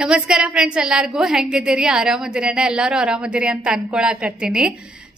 ನಮಸ್ಕಾರ ಫ್ರೆಂಡ್ಸ್ ಎಲ್ಲಾರ್ಗು ಹೆಂಗಿದ್ದೀರಿ? ಆರಾಮದಿರೇನ? ಎಲ್ಲರೂ ಆರಾಮದಿರಿ ಅಂತ ಅನ್ಕೊಳಕತ್ತೀನಿ.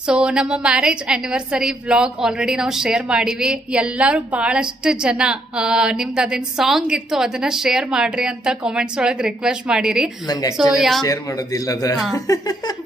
ಸೊ ನಮ್ಮ ಮ್ಯಾರೇಜ್ ಆನಿವರ್ಸರಿ ವ್ಲಾಗ್ ಆಲ್ರೆಡಿ ನಾವು ಶೇರ್ ಮಾಡಿವಿ. ಎಲ್ಲರೂ ಬಹಳಷ್ಟು ಜನ ನಿಮ್ದು ಅದೇನ್ ಸಾಂಗ್ ಇತ್ತು ಅದನ್ನ ಶೇರ್ ಮಾಡ್ರಿ ಅಂತ ಕಾಮೆಂಟ್ಸ್ ಒಳಗೆ ರಿಕ್ವೆಸ್ಟ್ ಮಾಡಿರಿ. ಸೊ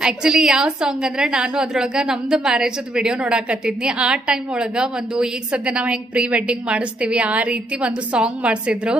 ಆಕ್ಚುಲಿ ಯಾವ ಸಾಂಗ್ ಅಂದ್ರೆ ನಾನು ಅದ್ರೊಳಗ ನಮ್ದು ಮ್ಯಾರೇಜ್ ವಿಡಿಯೋ ನೋಡಾಕತ್ತಿದ್ನಿ. ಆ ಟೈಮ್ ಒಳಗ ಒಂದು ಈಗ ಸದ್ಯ ನಾವ್ ಹೆಂಗ್ ಪ್ರೀ ವೆಡ್ಡಿಂಗ್ ಮಾಡಿಸ್ತೀವಿ ಆ ರೀತಿ ಒಂದು ಸಾಂಗ್ ಮಾಡಿಸಿದ್ರು.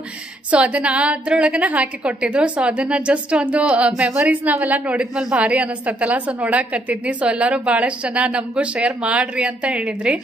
ಸೊ ಅದನ್ನ ಅದ್ರೊಳಗನ ಹಾಕಿ ಕೊಟ್ಟಿದ್ರು. ಸೊ ಅದನ್ನ ಜಸ್ಟ್ ಒಂದು ಮೆಮೊರೀಸ್ ನಾವೆಲ್ಲ ನೋಡಿದ್ಮೇಲೆ ಭಾರಿ ಅನಿಸ್ತತ್ತಲ್ಲ. ಸೊ ನೋಡಾಕತ್ತಿದ್ನಿ. ಸೊ ಎಲ್ಲರೂ ಬಹಳಷ್ಟು ಜನ ನಮಗೂ ಶೇರ್ ಮಾಡ್ರಿ ಅಂತ ಹೇಳಿದ್ರಿ.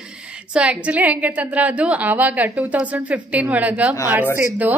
ಸೊ ಆಕ್ಚುಲಿ ಹೆಂಗೈತಂದ್ರ ಅದು ಆವಾಗ ಟೂ ತೌಸಂಡ್ ಫಿಫ್ಟೀನ್ ಒಳಗ ಮಾಡಿಸಿದ್ದು.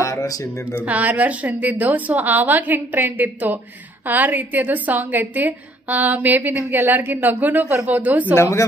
ಆರ್ ವರ್ಷ ಹಿಂದಿದ್ದು. ಸೊ ಆವಾಗ ಹೆಂಗ್ ಟ್ರೆಂಡ್ ಇತ್ತು? ಆ ರೀತಿಯದು ಸಾಂಗ್ ಐತಿ. ಮೇ ಬಿ ನಿಮ್ಗೆ ಎಲ್ಲಾರ್ಗಿ ನಗುನು ಬರ್ಬೋದು ಸೊ ನಮ್ಗ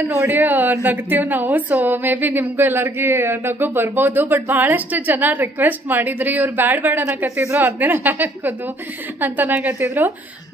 ನೋಡಿ ನಗ್ತೀವ್ ನಾವು ಸೊ ಮೇ ಬಿ ನಿಮ್ಗೂ ಎಲ್ಲಾರ್ಗಿ ನಗು ಬರ್ಬೋದು ಬಟ್ ಬಹಳಷ್ಟು ಜನ ರಿಕ್ವೆಸ್ಟ್ ಮಾಡಿದ್ರಿ. ಇವ್ರು ಬ್ಯಾಡ್ ಬ್ಯಾಡ್ ಅನ್ನಕತ್ತಿದ್ರು ಅದನ್ನೇ ಹಾಕೋದು ಅಂತ ಅನ್ನಕತ್ತಿದ್ರು.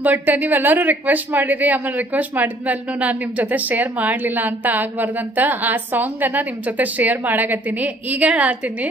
ಬಟ್ ನೀವೆಲ್ಲರೂ ರಿಕ್ವೆಸ್ಟ್ ಮಾಡಿದ್ರಿ ಆಮೇಲೆ ರಿಕ್ವೆಸ್ಟ್ ಮಾಡಿದ್ಮೇಲೂ ನಾನು ನಿಮ್ ಜೊತೆ ಶೇರ್ ಮಾಡ್ಲಿಲ್ಲ ಅಂತ ಆಗ್ಬಾರ್ದಂತ ಆ ಸಾಂಗ್ ಅನ್ನ ನಿಮ್ ಜೊತೆ ಶೇರ್ ಮಾಡಾಕತ್ತೀನಿ. ಈಗ ಹೇಳತ್ತೀನಿ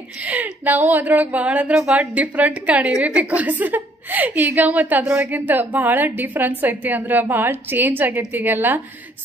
ನಾವು ಅದ್ರೊಳಗೆ ಬಹಳ ಅಂದ್ರೆ ಬಹಳ ಡಿಫ್ರೆಂಟ್ ಕಾಣೀವಿ ಬಿಕಾಸ್ ಈಗ ಮತ್ತ ಅದ್ರೊಳಗಿಂದ ಬಹಳ ಡಿಫ್ರೆನ್ಸ್ ಐತಿ ಅಂದ್ರ ಬಹಳ ಚೇಂಜ್ ಆಗೈತಿ ಈಗೆಲ್ಲ.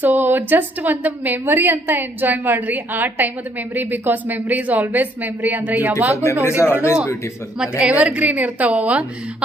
ಸೊ ಜಸ್ಟ್ ಒಂದು ಮೆಮರಿ ಅಂತ ಎಂಜಾಯ್ ಮಾಡ್ರಿ. ಆ ಟೈಮ್ ಅದ memory because memory is always memory ಅಂದ್ರೆ ಯಾವಾಗೂ ನೋಡಿದ್ರು ಮತ್ತೆ ಎವರ್ ಗ್ರೀನ್ ಇರ್ತಾವ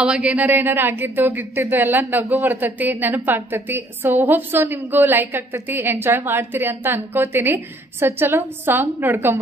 ಅವಾಗ ಏನಾರ ಏನಾರ ಆಗಿದ್ದು ಗಿಟ್ಟಿದ್ದು ಎಲ್ಲ ನಗು ಬರ್ತತಿ ನೆನಪಾಗ್ತತಿ. ಸೊ ಹೋಪ್ ಸೊ ನಿಮ್ಗೂ ಲೈಕ್ ಆಗ್ತತಿ ಎಂಜಾಯ್ ಮಾಡ್ತೀರಿ ಅಂತ ಅನ್ಕೋತೀನಿ. ಸೊ ಚಲೋ ಸಾಂಗ್ ನೋಡ್ಕೊಂಡ್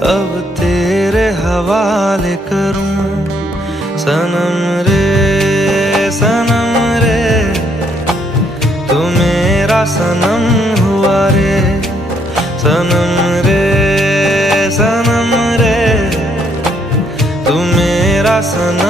अब तेरे हवाले करूँ। सनम रे सनम रे, तू मेरा सनम हुआ रे। सनम रे सनम रे, तू मेरा सनम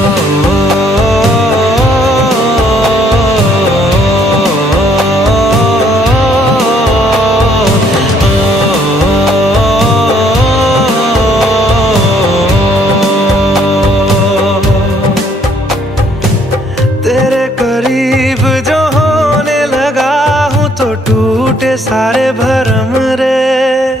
के सारे भरम रे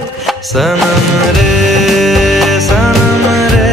सनम रे सनम रे।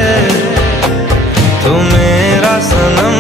तू मेरा सनम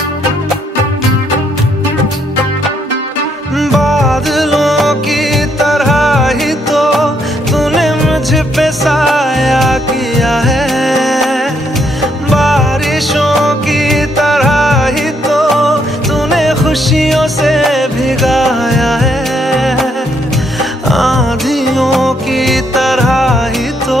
की तरह ही तो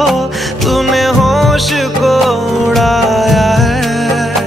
तूने होश को उड़ाया है।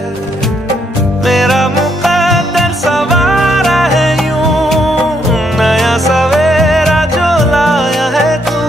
मेरा मुकद्दर सवारा है यूँ, नया सवेरा जो लाया है तू,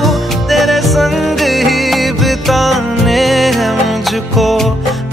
तेरे संग ही बिताने हैं मुझको,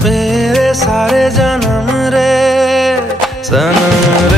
मेरे सारे जन्म रे, सनम